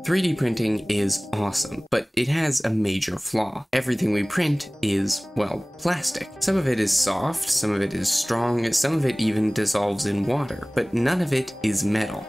3D printing is awesome, but it has a major flaw. Everything we print is, well, plastic. Some of it is soft, some of it is strong, some of it even dissolves in water, but none of it is metal.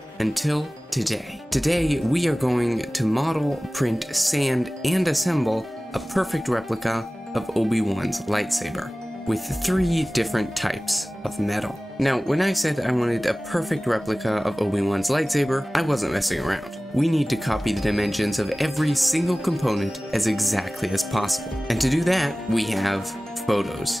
Until today. Today, we are going to model, print, sand, and assemble a perfect replica of Obi-Wan's lightsaber with three different types of metal. Now, when I said I wanted a perfect replica of Obi-Wan's lightsaber, I wasn't messing around. We need to copy the dimensions of every single component as exactly as possible. And to do that, we have photos,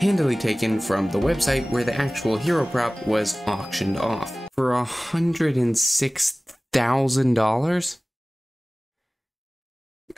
handily taken from the website where the actual hero prop was auctioned off for $106,000?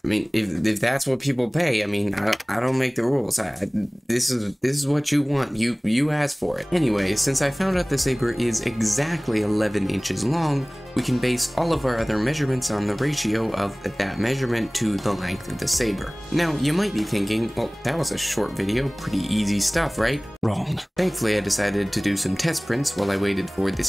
I mean, if if that's what people pay, I mean, I, I don't make the rules. I, this is this is what you want. You you ask for it. Anyway, since I found out the saber is exactly 11 inches long, we can base all of our other measurements on the ratio of that measurement to the length of the saber. Now, you might be thinking, well, that was a short video, pretty easy stuff, right? Wrong. Thankfully, I decided to do some test prints while I waited for this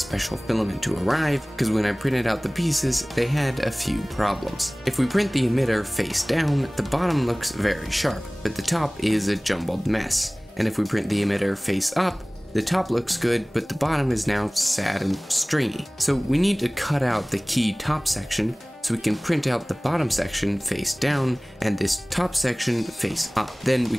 special filament to arrive, because when I printed out the pieces, they had a few problems. If we print the emitter face down, the bottom looks very sharp, but the top is a jumbled mess. And if we print the emitter face up, the top looks good, but the bottom is now sad and stringy. So we need to cut out the key top section so we can print out the bottom section face down and this top section face up. Then we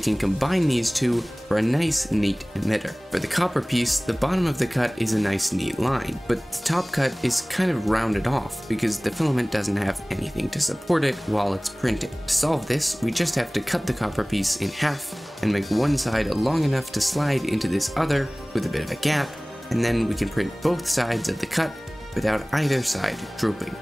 can combine these two for a nice neat emitter. For the copper piece, the bottom of the cut is a nice neat line, but the top cut is kind of rounded off because the filament doesn't have anything to support it while it's printing. To solve this, we just have to cut the copper piece in half and make one side long enough to slide into this other with a bit of a gap, and then we can print both sides of the cut without either side drooping.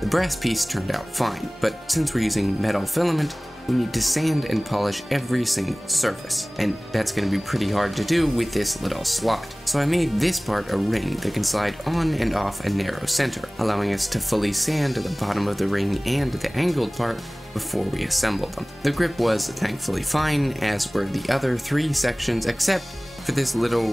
The brass piece turned out fine, but since we're using metal filament, we need to sand and polish every single surface, and that's going to be pretty hard to do with this little slot. So I made this part a ring that can slide on and off a narrow center, allowing us to fully sand the bottom of the ring and the angled part before we assemble them. The grip was thankfully fine, as were the other three sections except for this little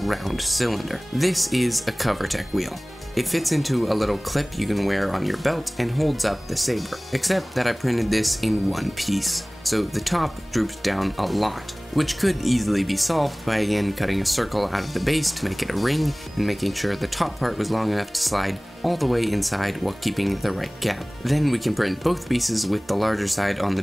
round cylinder. This is a Covertec wheel. It fits into a little clip you can wear on your belt and holds up the saber, except that I printed this in one piece, so the top droops down a lot, which could easily be solved by again cutting a circle out of the base to make it a ring and making sure the top part was long enough to slide all the way inside while keeping the right gap. Then we can print both pieces with the larger side on the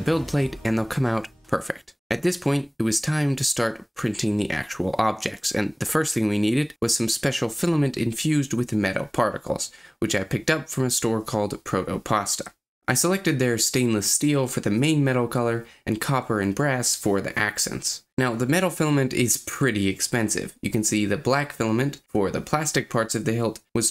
build plate and they'll come out perfect. At this point, it was time to start printing the actual objects, and the first thing we needed was some special filament infused with metal particles, which I picked up from a store called Protopasta. I selected their stainless steel for the main metal color and copper and brass for the accents. Now, the metal filament is pretty expensive. You can see the black filament for the plastic parts of the hilt was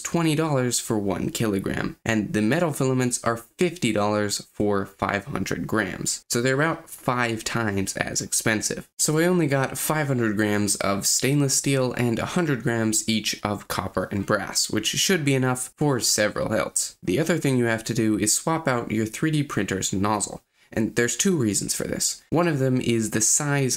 $20 for 1 kilogram, and the metal filaments are $50 for 500 grams. So they're about 5 times as expensive. So I only got 500 grams of stainless steel and 100 grams each of copper and brass, which should be enough for several hilts. The other thing you have to do is swap out your 3D printer's nozzle. And there's two reasons for this. One of them is the size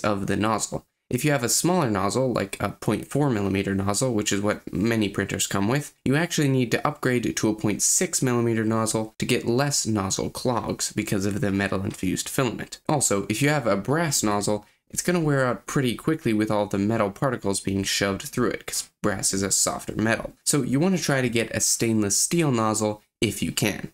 of the nozzle. If you have a smaller nozzle, like a 0.4mm nozzle, which is what many printers come with, you actually need to upgrade to a 0.6mm nozzle to get less nozzle clogs because of the metal infused filament. Also, if you have a brass nozzle, it's going to wear out pretty quickly with all the metal particles being shoved through it, because brass is a softer metal. So you want to try to get a stainless steel nozzle if you can.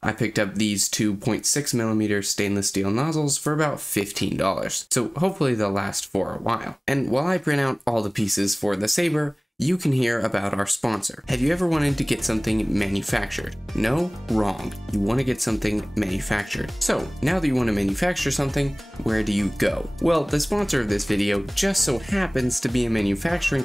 I picked up these two 0.6 millimeter stainless steel nozzles for about $15, so hopefully they'll last for a while. And while I print out all the pieces for the saber, you can hear about our sponsor. Have you ever wanted to get something manufactured? No? Wrong. You want to get something manufactured. So, now that you want to manufacture something, where do you go? Well, the sponsor of this video just so happens to be a manufacturing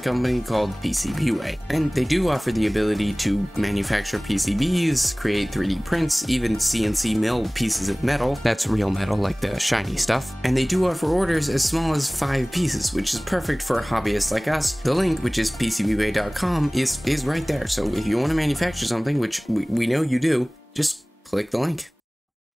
company called PCBWay. And they do offer the ability to manufacture PCBs, create 3D prints, even CNC mill pieces of metal. That's real metal, like the shiny stuff. And they do offer orders as small as 5 pieces, which is perfect for hobbyists like us. The link, which is PC PCBWay.com is, is right there. So if you want to manufacture something, which we, we know you do, just click the link.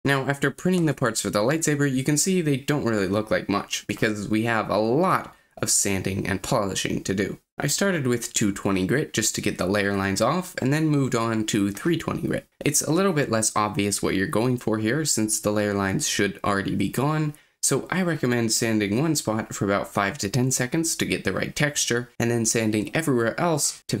Now, after printing the parts for the lightsaber, you can see they don't really look like much, because we have a lot of sanding and polishing to do. I started with 220 grit just to get the layer lines off, and then moved on to 320 grit. It's a little bit less obvious what you're going for here since the layer lines should already be gone, so I recommend sanding one spot for about 5 to 10 seconds to get the right texture, and then sanding everywhere else to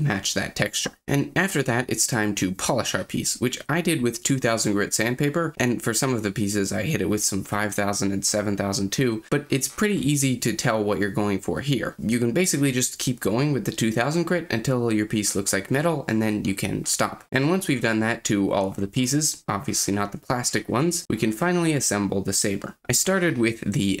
match that texture. And after that, it's time to polish our piece, which I did with 2000 grit sandpaper, and for some of the pieces I hit it with some 5000 and 7000 too, but it's pretty easy to tell what you're going for here. You can basically just keep going with the 2000 grit until your piece looks like metal, and then you can stop. And once we've done that to all of the pieces, obviously not the plastic ones, we can finally assemble the saber. I started with with the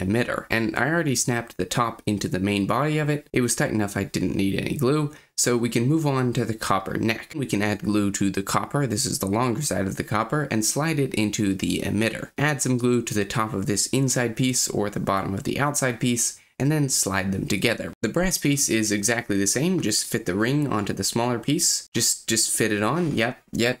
emitter, and I already snapped the top into the main body of it. It was tight enough I didn't need any glue, so we can move on to the copper neck. We can add glue to the copper, this is the longer side of the copper, and slide it into the emitter. Add some glue to the top of this inside piece or the bottom of the outside piece, and then slide them together. The brass piece is exactly the same, just fit the ring onto the smaller piece. Just just fit it on, yep, yep,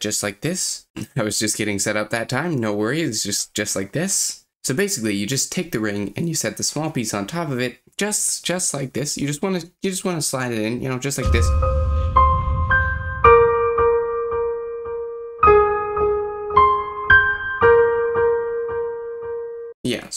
just like this. I was just getting set up that time, no worries, just just like this. So basically, you just take the ring and you set the small piece on top of it, just just like this. You just want to you just want to slide it in, you know, just like this.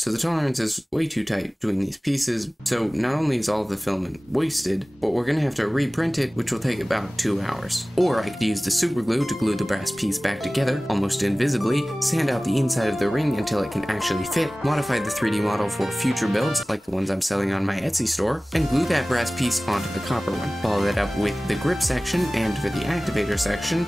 So the tolerance is way too tight doing these pieces, so not only is all the filament wasted, but we're gonna have to reprint it, which will take about two hours. Or I could use the super glue to glue the brass piece back together, almost invisibly, sand out the inside of the ring until it can actually fit, modify the 3D model for future builds, like the ones I'm selling on my Etsy store, and glue that brass piece onto the copper one. Follow that up with the grip section, and for the activator section,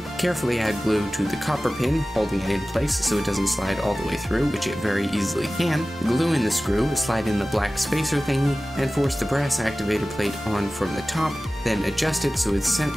carefully add glue to the copper pin, holding it in place so it doesn't slide all the way through, which it very easily can, glue in the screw, slide in the black spacer thingy, and force the brass activator plate on from the top, then adjust it so it's sent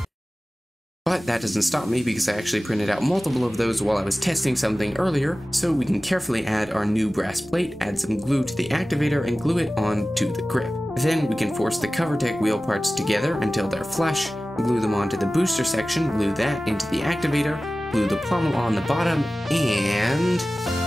but that doesn't stop me because I actually printed out multiple of those while I was testing something earlier, so we can carefully add our new brass plate, add some glue to the activator, and glue it on to the grip. Then we can force the cover Covertec wheel parts together until they're flush, glue them onto the booster section, glue that into the activator, glue the pommel on the bottom, and...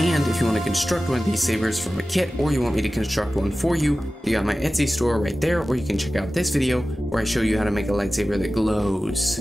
And if you want to construct one of these sabers from a kit, or you want me to construct one for you, you got my Etsy store right there, or you can check out this video where I show you how to make a lightsaber that glows.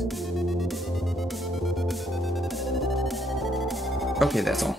Okay, that's all.